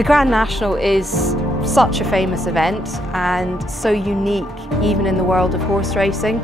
The Grand National is such a famous event and so unique even in the world of horse racing.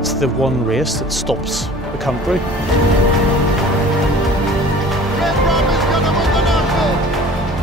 It's the one race that stops the country.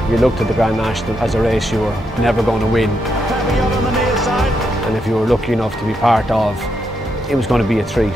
You looked at the Grand National as a race you were never going to win. And if you were lucky enough to be part of, it was going to be a treat.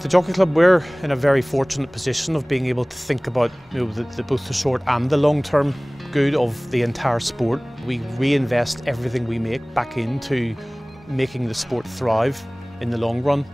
At the Jockey Club, we're in a very fortunate position of being able to think about you know, the, the, both the short and the long-term good of the entire sport. We reinvest everything we make back into making the sport thrive in the long run.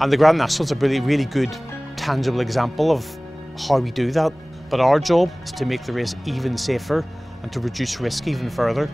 And the Grand Nationals are a really, really good, tangible example of how we do that. But our job is to make the race even safer and to reduce risk even further.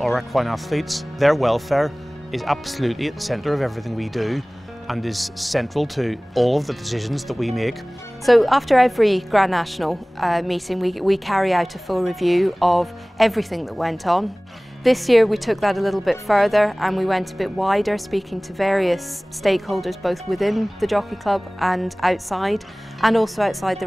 Our equine athletes, their welfare is absolutely at the centre of everything we do and is central to all of the decisions that we make. So after every Grand National uh, meeting we, we carry out a full review of everything that went on. This year we took that a little bit further and we went a bit wider speaking to various stakeholders both within the Jockey Club and outside and also outside the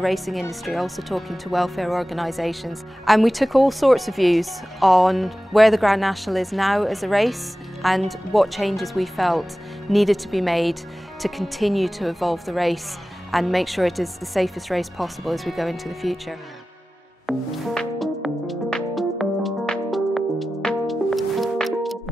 racing industry, also talking to welfare organisations. And we took all sorts of views on where the Grand National is now as a race and what changes we felt needed to be made to continue to evolve the race and make sure it is the safest race possible as we go into the future.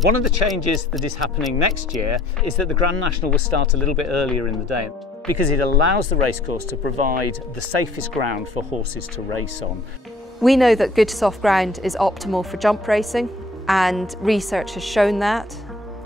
One of the changes that is happening next year is that the Grand National will start a little bit earlier in the day because it allows the racecourse to provide the safest ground for horses to race on. We know that good soft ground is optimal for jump racing and research has shown that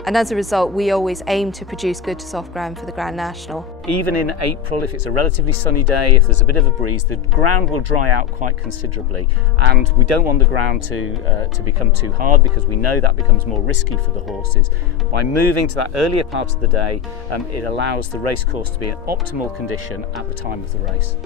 and as a result we always aim to produce good to soft ground for the Grand National. Even in April if it's a relatively sunny day, if there's a bit of a breeze, the ground will dry out quite considerably and we don't want the ground to, uh, to become too hard because we know that becomes more risky for the horses. By moving to that earlier part of the day um, it allows the racecourse to be in optimal condition at the time of the race.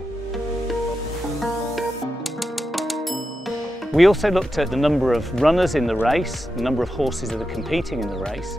We also looked at the number of runners in the race, the number of horses that are competing in the race,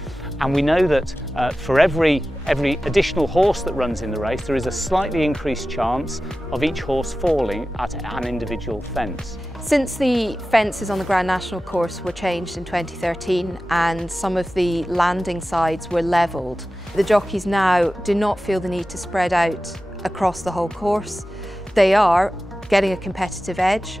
and we know that uh, for every, every additional horse that runs in the race, there is a slightly increased chance of each horse falling at an individual fence. Since the fences on the Grand National course were changed in 2013 and some of the landing sides were levelled, the jockeys now do not feel the need to spread out across the whole course. They are getting a competitive edge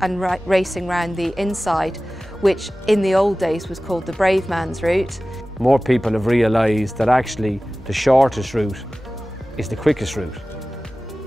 and racing round the inside, which in the old days was called the brave man's route. More people have realised that actually the shortest route is the quickest route.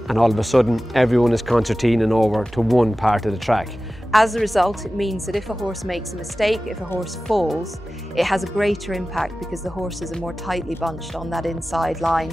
And all of a sudden, everyone is concertining over to one part of the track. As a result, it means that if a horse makes a mistake, if a horse falls, it has a greater impact because the horses are more tightly bunched on that inside line.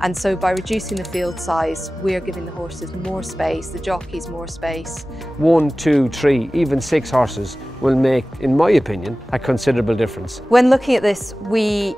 And so by reducing the field size, we're giving the horses more space, the jockeys more space. One, two, three, even six horses will make, in my opinion, a considerable difference. When looking at this, we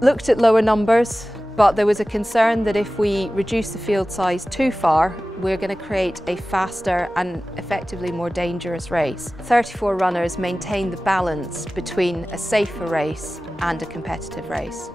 looked at lower numbers, but there was a concern that if we reduce the field size too far, we're going to create a faster and effectively more dangerous race. 34 runners maintain the balance between a safer race and a competitive race.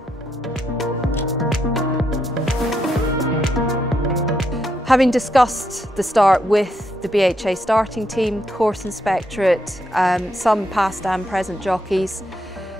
Having discussed the start with the BHA starting team, course inspectorate, um, some past and present jockeys,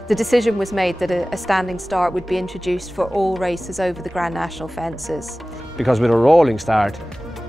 the decision was made that a, standing start would be introduced for all races over the Grand National fences. Because with a rolling start,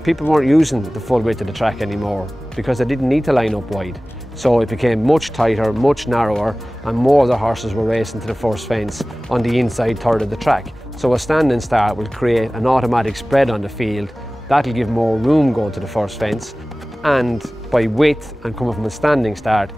people weren't using the full width of the track anymore because they didn't need to line up wide. So it became much tighter, much narrower, and more of the horses were racing to the first fence on the inside third of the track. So a standing start will create an automatic spread on the field. That'll give more room going to the first fence. And by width and coming from a standing start,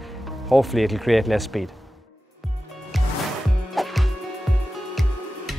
hopefully it'll create less speed.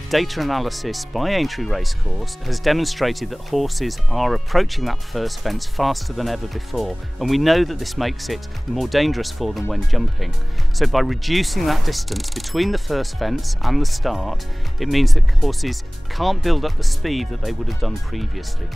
Data analysis by Aintree Racecourse has demonstrated that horses are approaching that first fence faster than ever before and we know that this makes it more dangerous for them when jumping. So by reducing that distance between the first fence and the start it means that horses can't build up the speed that they would have done previously.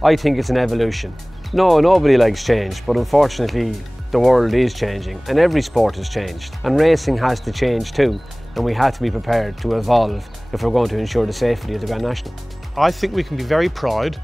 I think it's an evolution. No, nobody likes change but unfortunately the world is changing and every sport has changed and racing has to change too and we have to be prepared to evolve if we're going to ensure the safety of the Grand National. I think we can be very proud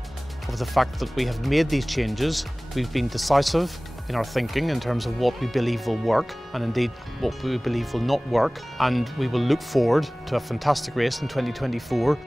of the fact that we have made these changes. We've been decisive in our thinking in terms of what we believe will work and indeed what we believe will not work and we will look forward to a fantastic race in 2024.